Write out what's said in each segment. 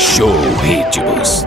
Show Ritmos.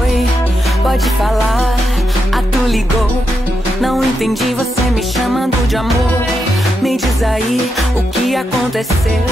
Oi, pode falar. Ah, tu ligou. Não entendi você me chamando de amor. Me diz aí o que aconteceu.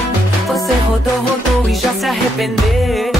Você rodou, rodou e já se arrependeu.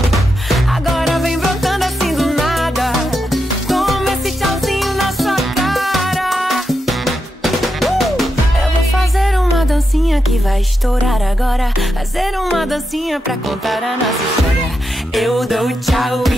Que vai estourar agora. Fazer uma dancinha pra contar a nossa história. Eu dou tchau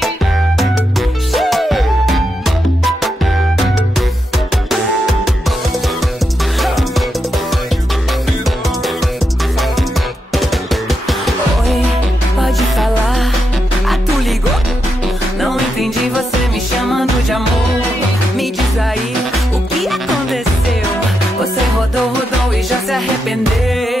Me diz aí o que aconteceu. Você rodou, rodou e já se arrependeu.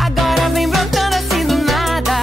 Agora vem brotando assim do nada.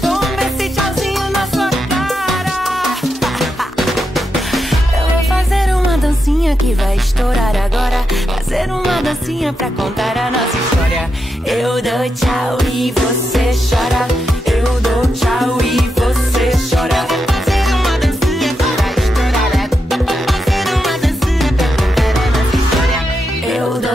Toma esse tchauzinho na sua cara. Eu vou fazer uma dancinha que vai estourar agora. Fazer uma dancinha pra contar a nossa história. Eu dou tchau e você chora.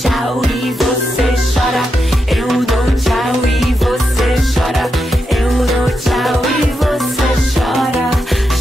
Tchau e você chora. Eu dou tchau e você chora. Eu dou tchau e você chora.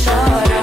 Chora.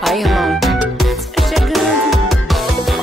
Aí, irmão, chegando.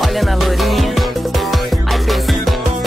Olha na lourinha. Aí pensa,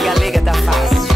galega tá fácil.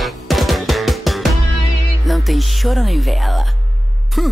Não tem choro nem vela.